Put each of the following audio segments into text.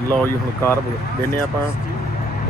ਲਓ ਜੀ ਹੁਣ ਕਾਰ ਦੇਨੇ ਆਪਾਂ।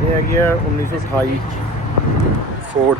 ਇਹ ਹੈਗੀ ਆ 1928 Ford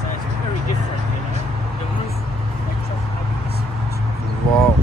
So it's very different, you know. Wow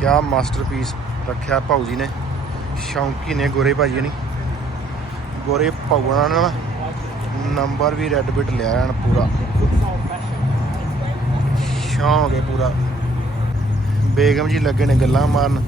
ਕਿਆ ਮਾਸਟਰਪੀਸ ਰੱਖਿਆ ਭਾਊ ਜੀ ਨੇ। ਸ਼ੌਂਕੀ ਨੇ ਗੋਰੇ ਭਾਜੀ ਨੇ। ਗੋਰੇ ਭਾਊਆਂ ਨਾਲ ਨੰਬਰ ਵੀ ਰੈੱਡ ਬਿਟ ਲਿਆ ਐਨ ਪੂਰਾ। ਸ਼ੌਂਕ ਹੈ ਪੂਰਾ। ਬੇਗਮ ਜੀ ਲੱਗੇ ਨੇ ਗੱਲਾਂ ਮਾਰਨ।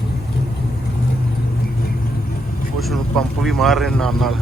ਉਸ ਨੂੰ ਪੰਪ ਵੀ ਮਾਰ ਰਹੇ ਨੇ ਨਾਲ ਨਾਲ।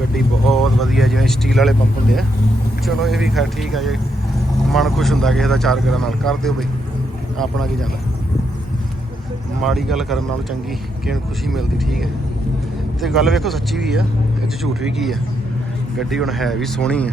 ਗੱਡੀ ਬਹੁਤ ਵਧੀਆ, ਜਿਵੇਂ ਸਟੀਲ ਵਾਲੇ ਪੰਪ ਹੁੰਦੇ ਆ। ਚਲੋ ਇਹ ਵੀ ਖੈਰ ਠੀਕ ਆ ਜੇ। ਮਨ ਖੁਸ਼ ਹੁੰਦਾ ਕਿਸੇ ਦਾ ਚਾਰ ਕਰਾਂ ਨਾਲ। ਕਰ ਦਿਓ ਬਈ। ਆਪਣਾ ਕੀ ਜਾਂਦਾ ਮਾੜੀ ਗੱਲ ਕਰਨ ਨਾਲ ਚੰਗੀ, ਕਿਸੇ ਨੂੰ ਖੁਸ਼ੀ ਮਿਲਦੀ, ਠੀਕ ਹੈ। ਤੇ ਗੱਲ ਵੇਖੋ ਸੱਚੀ ਵੀ ਆ, ਇਹ 'ਚ ਝੂਠ ਵੀ ਕੀ ਆ। ਗੱਡੀ ਹੁਣ ਹੈ ਵੀ ਸੋਹਣੀ ਆ।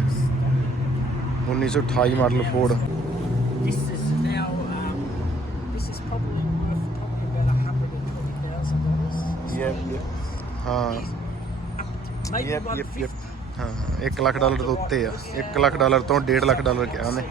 1928 model Ford This is now, um, this is probably worth probably about $120,000. Yep ਹਾਂ Maybe ਯੈਪ ਯੈਪ 150. ਯੈਪ ਹਾਂ 1 ਲੱਖ ਡਾਲਰ ਤੋਂ ਉੱਤੇ ਆ। 1 ਲੱਖ ਡਾਲਰ ਤੋਂ 1.5 ਲੱਖ ਡਾਲਰ ਕਿਹਾ ਉਹਨੇ।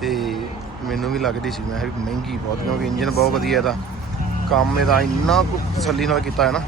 ਤੇ ਮੈਨੂੰ ਵੀ ਲੱਗਦੀ ਸੀ ਮੈਂ ਵੀ ਮਹਿੰਗੀ ਬਹੁਤ ਕਿਉਂਕਿ ਇੰਜਨ ਬਹੁਤ ਵਧੀਆ ਇਹਦਾ। ਕੰਮ ਇਹਦਾ ਇੰਨਾ ਕੁ ਤਸੱਲੀ ਨਾਲ ਕੀਤਾ ਹੈ ਨਾ।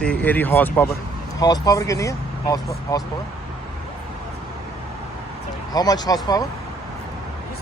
ਤੇ ਇਹਦੀ ਹਾਰਸ ਪਾਵਰ ਹਾਰਸ ਪਾਵਰ ਕਿੰਨੀ ਹੈ? Horse horse power how much horse power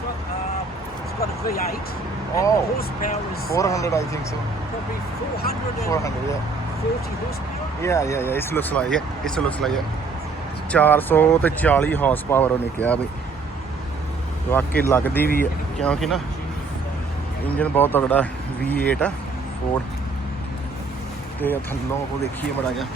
one, uh, it's got a V8. And Oh. The horsepower is 400 I think so. probably 440 400 yeah. horsepower. ਯਾ ਯਾ ਯਾ ਇਸ ਲੁਕਸ ਲਾਈਕ ਹੈ ਇਸ ਲੁਕਸ ਲਾਈਕ ਹੈ 400 ਤੇ 40 ਹਾਰਸ ਪਾਵਰ ਉਹਨੇ ਕਿਹਾ ਬਈ ਵਾਕਈ ਲੱਗਦੀ ਵੀ ਹੈ ਕਿਉਂਕਿ ਨਾ ਇੰਜਨ ਬਹੁਤ ਤਗੜਾ V8 ਆ ਫੋਰਡ ਤੇ ਆਹ ਥੱਲੋਂ ਉਹ ਦੇਖੀਏ ਬੜਾ ਜਿਹਾ।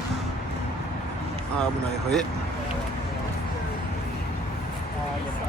ਆ ਬਣਾਏ ਹੋਏ।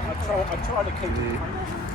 I try, I try to keep it Yeah. clean.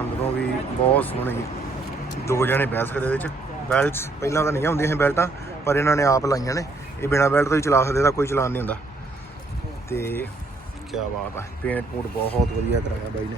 ਅੰਦਰੋਂ ਵੀ ਬਹੁਤ ਸੋਹਣੀ ਦੋ ਜਣੇ ਬਹਿ ਸਕਦੇ ਵਿੱਚ। ਬੈਲਟਸ ਪਹਿਲਾਂ ਤਾਂ ਨਹੀਂ ਹੁੰਦੀਆਂ ਸੀ ਬੈਲਟਾਂ ਪਰ ਇਹਨਾਂ ਨੇ ਆਪ ਲਾਈਆਂ ਨੇ। ਇਹ ਬਿਨਾ ਬੈਲਟ ਤੋਂ ਹੀ ਚਲਾ ਸਕਦੇ ਦਾ ਕੋਈ ਚਲਾਨ ਨਹੀਂ ਹੁੰਦਾ। ਤੇ ਕੀ ਬਾਤ ਹੈ ਪੇਂਟ ਪੂਟ ਬਹੁਤ ਵਧੀਆ ਕਰਾਇਆ ਬਾਈ ਨੇ।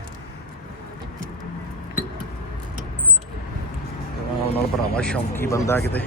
ਆਹ ਨਾਲ ਭਰਾਵਾ ਸ਼ੌਂਕੀ ਬੰਦਾ ਕਿਤੇ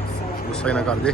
ਗੁੱਸਾ ਹੀ ਨਾ ਕਰ ਜੇ।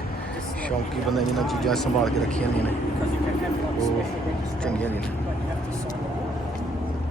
ਸ਼ੌਂਕੀ ਬੰਦਾ ਇਹਨਾਂ ਚੀਜ਼ਾਂ ਸੰਭਾਲ ਕੇ ਰੱਖੀਆਂ ਹੁੰਦੀਆਂ ਨੇ। ਉਹ special registration, ਚੰਗੀਆਂ ਨੇ.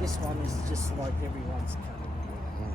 This one is just like everyone's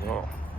ど。